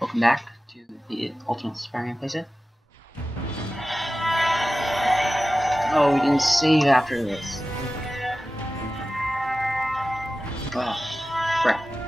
Welcome back to the Ultimate Spider-Man playset. Oh, we didn't save after this. Oh, crap.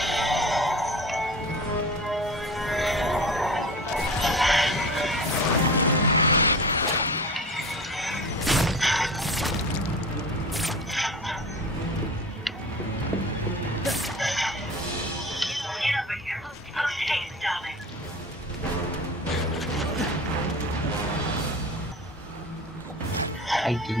Okay,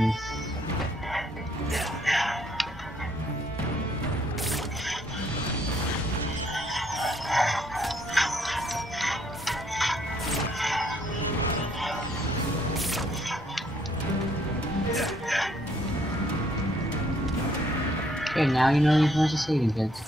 now you know you're going to saving kids.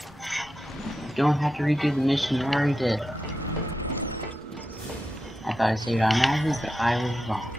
You don't have to redo the mission you already did. I thought I saved automatically, but I was wrong.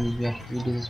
Means we have to redo this.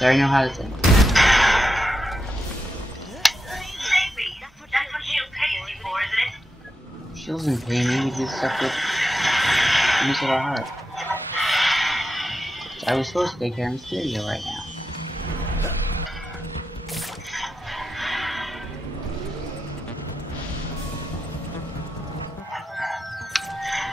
I know how to say. She doesn't pay me, we do stuff with use of our heart. I was supposed to take care of Mysterio right now.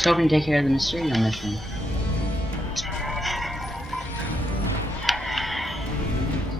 Was hoping to take care of the Mysterio mission.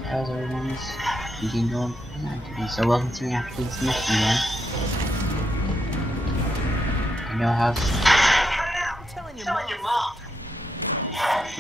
How's everyone's meeting going? So welcome to me after this mission again. I know how Telling your mom.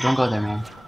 Don't go there, man.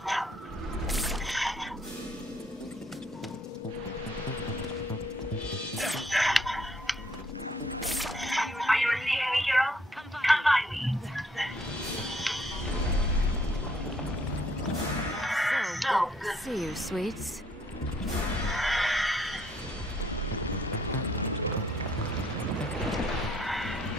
Sweets.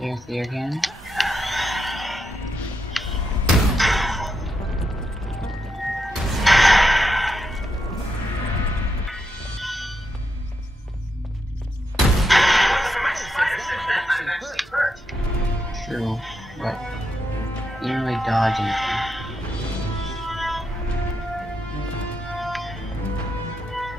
There's the air cannon.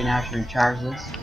Okay, now I should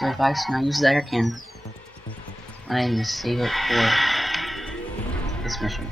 So advice, not use the air can. I need to save it for this mission.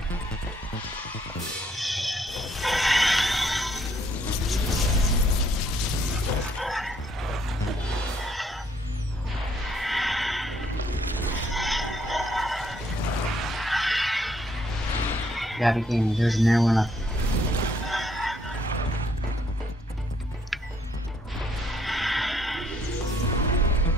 Gotta game, there's no one up.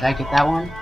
Did I get that one?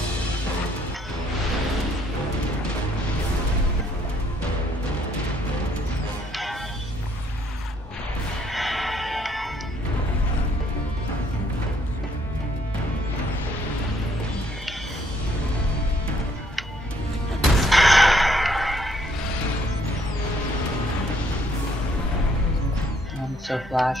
So Flash,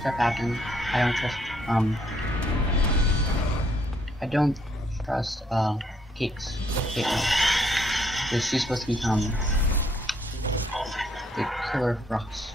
stuff happened. I don't trust, um, I don't trust, uh, Cakes, Caitlyn. Because she's supposed to become the Killer Frost.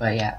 But yeah,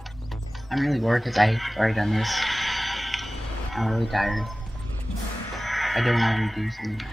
I'm really bored because I've already done this. I'm really tired. I don't want to do something.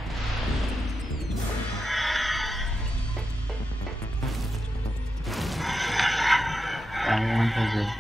That one position.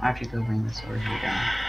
I have to go bring the sword here down.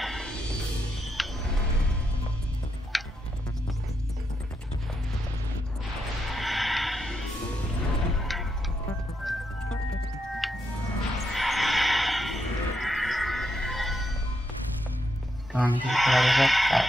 Get what I was up?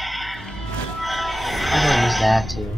Use that too.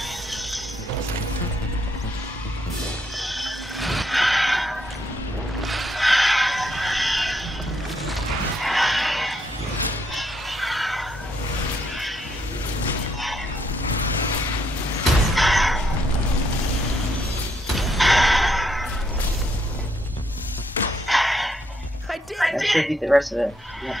Did. That the rest of it. Yes.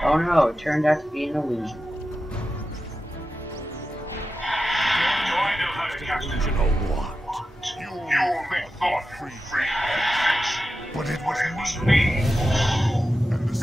Oh no, it turned out to be an illusion. I know how to catch them. Delusional what? You, you make thought free, free. But it it was was me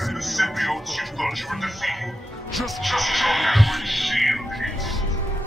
and the symbiotes you thought you were defeating. just Just your average shield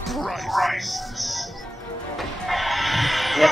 price. Priceless. Yep,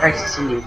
crisis indeed.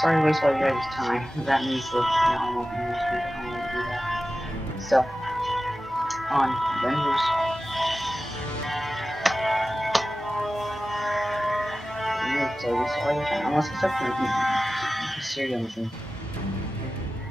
Sorry to waste all your guys' time. That means that now I won't be able to do that. So, on Avengers. Yep, so waste all your time. Unless it's up to the serial machine.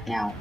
Now.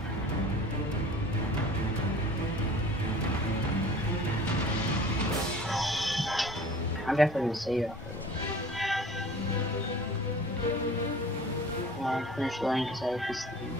I'm definitely gonna save it. Well, I'll finish loading because I have this thing.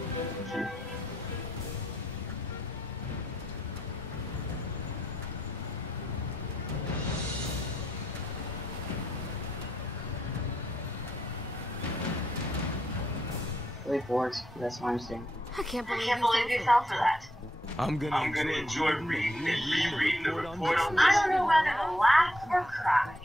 Really bored, that's what I'm saying. I can't I believe, can't you believe you fell fell for that. I'm gonna, I'm gonna enjoy reading and rereading the report on I don't know whether to laugh or cry.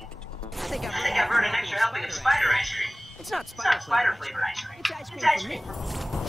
I think I've, I think I've earned an extra helping of spider ice cream. It's not It's spider, not spider flavored ice cream. It's ice cream It's ice cream.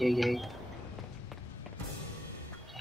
JJ. Do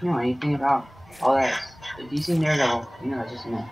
you know anything about all that? If The DC Daredevil, you know, that's just a myth.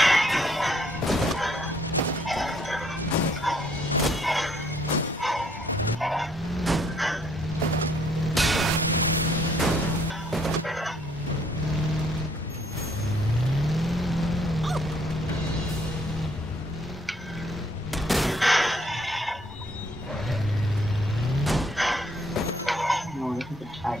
Look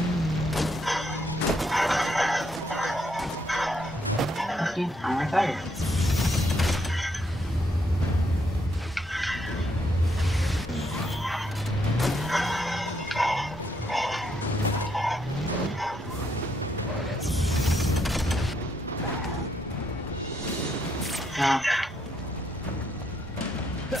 Yeah,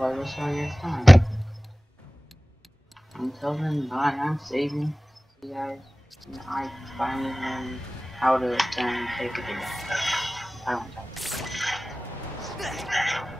well, we're sorry it's time. Until then, bye. I'm saving you guys. And I finally learned how to then take it again. I don't know.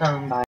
Bye.